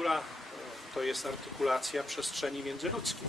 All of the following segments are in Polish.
Kultura e, to jest artykulacja przestrzeni międzyludzkiej,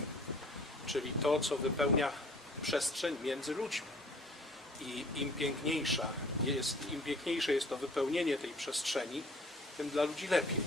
czyli to, co wypełnia przestrzeń między ludźmi. I im piękniejsza jest, im piękniejsze jest to wypełnienie tej przestrzeni, tym dla ludzi lepiej.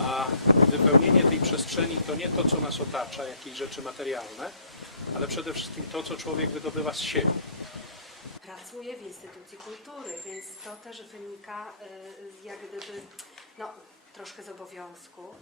A wypełnienie tej przestrzeni to nie to, co nas otacza, jakieś rzeczy materialne, ale przede wszystkim to, co człowiek wydobywa z siebie. Pracuję w instytucji kultury, więc to też wynika y, jak gdyby no, troszkę z obowiązku,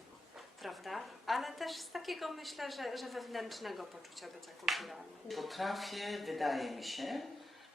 prawda? Ale też z takiego myślę, że, że wewnętrznego poczucia bycia kulturalnym. Potrafię, wydaje mi się,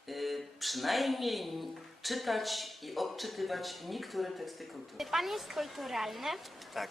y, przynajmniej czytać i odczytywać niektóre teksty kultury. Pan jest kulturalny. Tak.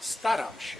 Staram się.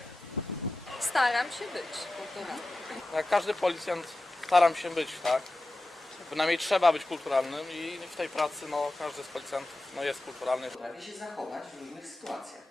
Staram się być kulturalna. Jak każdy policjant staram się być, tak? Bynajmniej trzeba być kulturalnym i w tej pracy no, każdy z policjantów no, jest kulturalny. Potrafię się zachować w różnych sytuacjach.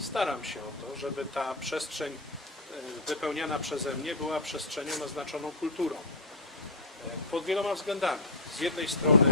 Staram się o to, żeby ta przestrzeń e, wypełniana przeze mnie była przestrzenią naznaczoną kulturą. E, Pod wieloma względami. Z jednej strony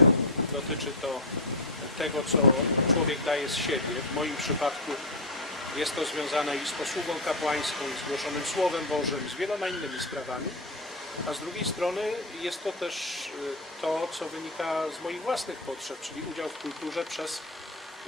dotyczy to tego, co człowiek daje z siebie. W moim przypadku jest to związane i z posługą kapłańską, i z głoszonym Słowem Bożym, z wieloma innymi sprawami. A z drugiej strony jest to też e, to, co wynika z moich własnych potrzeb, czyli udział w kulturze przez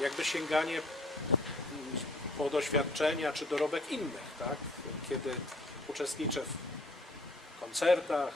jakby sięganie po doświadczenia czy dorobek innych, tak? Kiedy uczestniczę w koncertach,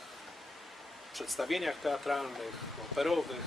przedstawieniach teatralnych, operowych,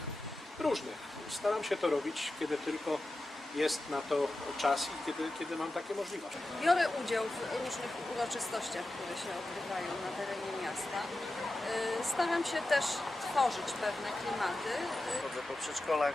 różnych. Staram się to robić, kiedy tylko jest na to czas i kiedy, kiedy mam takie możliwości. Biorę udział w różnych uroczystościach, które się odbywają na terenie miasta. Y, Staram się też tworzyć pewne klimaty. Chodzę po przedszkolach,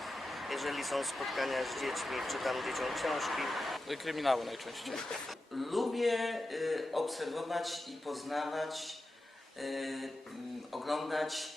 jeżeli są spotkania z dziećmi, czytam dzieciom książki. No i kryminały najczęściej. Lubię y, obserwować i poznawać, y, mm, oglądać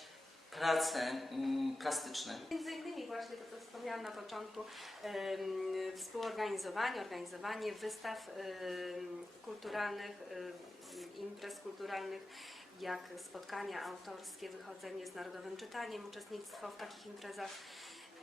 prace mm, plastyczne. Między innymi właśnie to, co wspomniałam na początku, współorganizowanie, organizowanie wystaw kulturalnych, imprez kulturalnych, jak spotkania autorskie, wychodzenie z Narodowym Czytaniem, uczestnictwo w takich imprezach,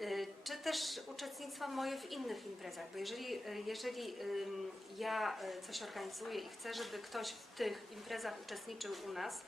y, czy też uczestnictwo moje w innych imprezach, bo jeżeli, y, jeżeli ja y, coś organizuję i chcę, żeby ktoś w tych imprezach uczestniczył u nas,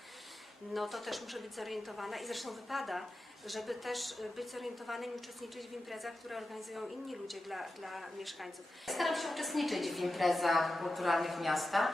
no to też muszę być zorientowana i zresztą wypada, żeby też y, być zorientowanym i uczestniczyć w imprezach, które organizują inni ludzie dla, dla mieszkańców. Staram się uczestniczyć w imprezach kulturalnych miasta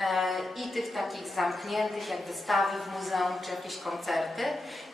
e, i tych takich zamkniętych, jak wystawy w muzeum czy jakieś koncerty,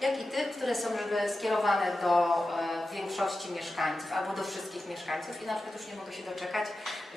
jak i tych, które są żeby skierowane do e, większości mieszkańców albo do wszystkich mieszkańców i na przykład już nie mogę się doczekać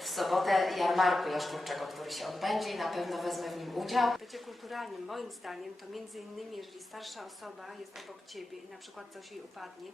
w sobotę jarmarku jaszczurczego, który się odbędzie i na pewno wezmę w nim udział. Bycie kulturalnym, moim zdaniem, to między innymi, jeżeli starsza osoba jest obok Ciebie i na przykład coś jej upadnie,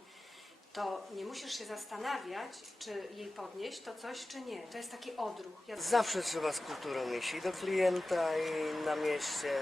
to nie musisz się zastanawiać, czy jej podnieść to coś, czy nie. To jest taki odruch. Ja Zawsze trzeba z kulturą iść i do klienta, i na mieście.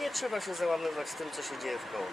Nie trzeba się załamywać tym, co się dzieje w koło.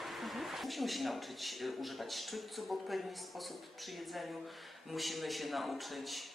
Musimy się nauczyć y, używać szczypców w odpowiedni sposób przy jedzeniu. Musimy się nauczyć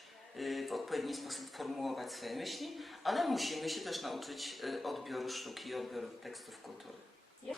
w odpowiedni sposób formułować swoje myśli, ale musimy się też nauczyć y, odbioru sztuki i odbioru tekstów kultury.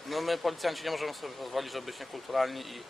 No my policjanci nie możemy sobie pozwolić, żeby być niekulturalni i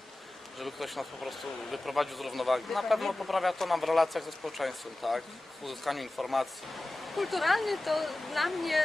żeby ktoś nas po prostu wyprowadził z równowagi. Na pewno poprawia to nam w relacjach ze społeczeństwem, tak? W uzyskaniu informacji. Kulturalny to dla mnie y,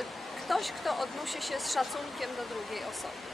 y, ktoś, kto odnosi się z szacunkiem do drugiej osoby.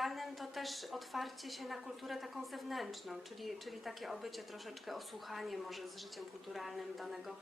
Kulturalnym to też otwarcie się na kulturę taką zewnętrzną, czyli, czyli takie obycie troszeczkę osłuchanie może z życiem kulturalnym danego,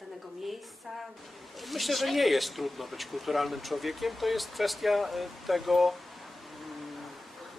danego miejsca. Myślę, że nie jest trudno być kulturalnym człowiekiem. To jest kwestia e, tego, mm,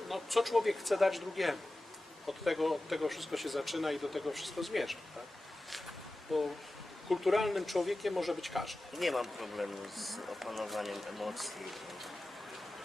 no, co człowiek chce dać drugiemu. Od tego, od tego wszystko się zaczyna i do tego wszystko zmierza. Tak? Bo kulturalnym człowiekiem może być każdy. Nie mam problemu z opanowaniem emocji.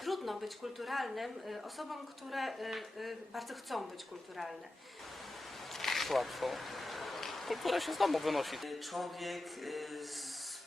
Trudno być kulturalnym y, osobom, które y, y, bardzo chcą być kulturalne. Łatwo. Kulturę się z domu wynosi. Człowiek z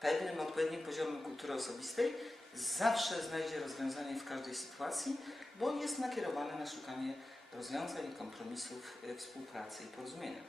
pewnym odpowiednim poziomem kultury osobistej zawsze znajdzie rozwiązanie w każdej sytuacji, bo jest nakierowany na szukanie rozwiązań, kompromisów, współpracy i porozumienia.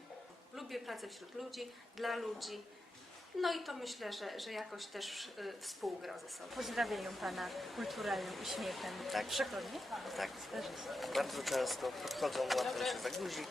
Lubię pracę wśród ludzi, dla ludzi. No i to myślę, że, że jakoś też y, współgra ze sobą. Pozdrawiają Pana kulturalnym uśmiechem. Tak. Przechodnie? Tak. Bardzo często podchodzą, łapią się za guzik.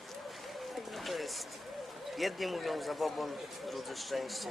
No to jest Jedni mówią zabobon, drudzy szczęście.